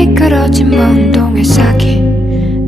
미끄러진 먼 동의 싹이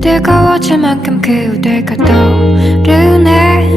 뜨거워질 만큼 그대가 떠오르네.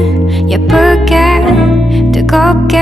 예쁘게 뜨겁게.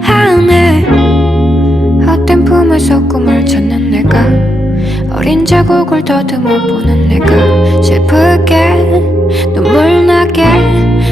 하네 헛된 품에서 꿈을 찾는 내가. 어린 자국을 더듬어 보는 내가. 슬프게 눈물 나게.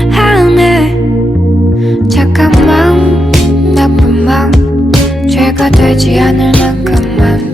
하네 착한 마음 나쁜 마음. 죄가 되지 않을 만큼만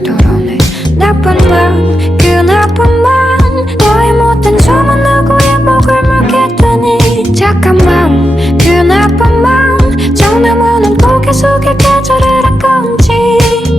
나쁜 마음 그 나쁜 마음 너의 못된 소문 누구의 목을 물게 되니. 착한 마음 그 나쁜 마음 정나무는 고개 속에 계절을 한 건지.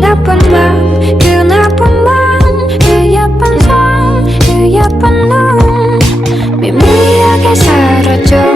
나쁜 마음 그 나쁜 마음 그 예쁜 손 그 예쁜 눈. 미미하게 사라져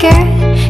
눈물 나게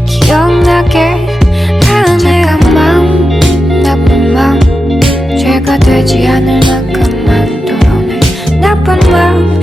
기억나게. 하네 착한 마음 나쁜 마음 죄가 되지 않을 만큼만 덜어내 나쁜 마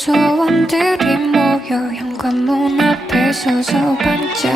소원들이 모여 현관문 앞에 서서 반짝.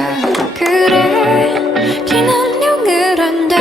그래 긴 안녕을 한다.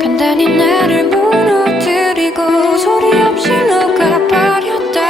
간단히 나를 무너뜨리고 소리 없이 녹아버렸다.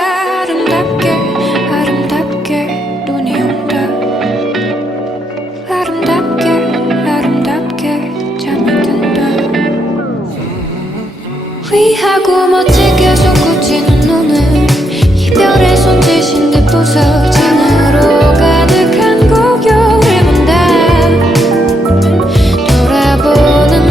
아름답게 아름답게 눈이 온다. 아름답게 아름답게 잠이 든다. 위하고 멋지게 손짓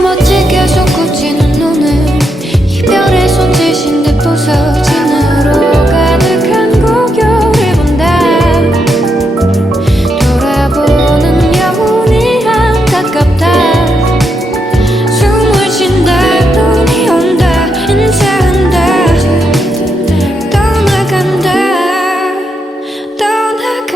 も地球食事の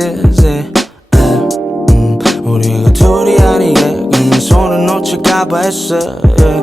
yeah. 음, 우리가 둘이 아니게 그냥 손을 놓칠까봐 했어 yeah.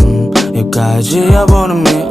음, 입가에 지어보는 미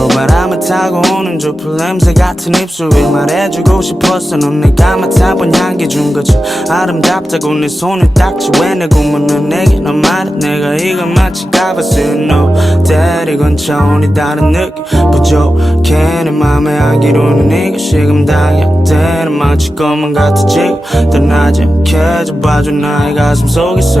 타고 오는 조풀 냄새 같은 입술이 말해주고 싶었어 넌 내가 맡아본 향기 준 거지 아름답다고 내 손을 닦지 왜내 고문은 내게 너 말해. 내가 이건 마치 가봤어 너 때리건 차원이 다른 느낌. 부족해 내 맘에 알기로는 이거 식음당해 때는 마치 것만 같아지 떠나지 않게 잡아줘 나의 가슴 속에서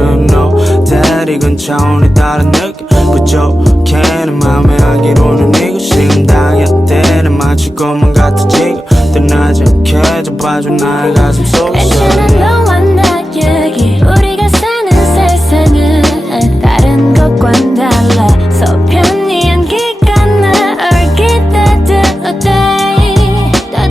너 때리건 차원이 다른 느낌. 부족 해내 맘에 알기로는 이거 식음당해 때는 마치 것만 같아지 떠나지 않게 잡아줘 나의 가슴 속에서. 괜찮아 너와 나 얘기 우리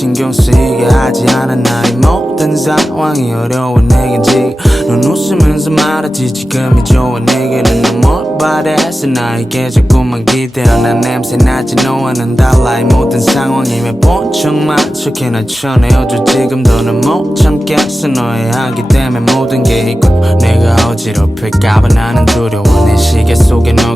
신경 쓰이게 하지 않아 나의 모든 상황이 어려워 내겐 지금 넌 웃으면서 말하지. 지금이 좋아 내게는 너뭘 바랬어. 나에게 자꾸만 기대어. 난 냄새 나지. 너와는 달라 이 모든 상황이 왜본 척만 척해 날 쳐내어줘. 지금 더는 못 참겠어. 너의 하기 때문에 모든 게 있고 내가 어지럽힐까봐 나는 두려워. 내 시계 속에 너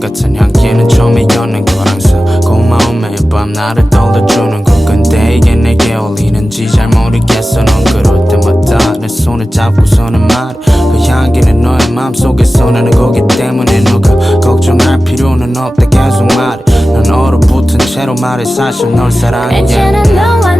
같은 향기는 처음이었는 거랑서 고마운 매일 밤 나를 떠올려주는 것 근데 이게 내게 어울리는지 잘 모르겠어. 넌 그럴 때마다. 내 손을 잡고서는 말해. 그 향기는 너의 맘속에서 나는 거기 때문에 너가 걱정할 필요는 없다 계속 말해. 난 얼어붙은 채로 말해. 사실 널 사랑해. 괜찮아 너와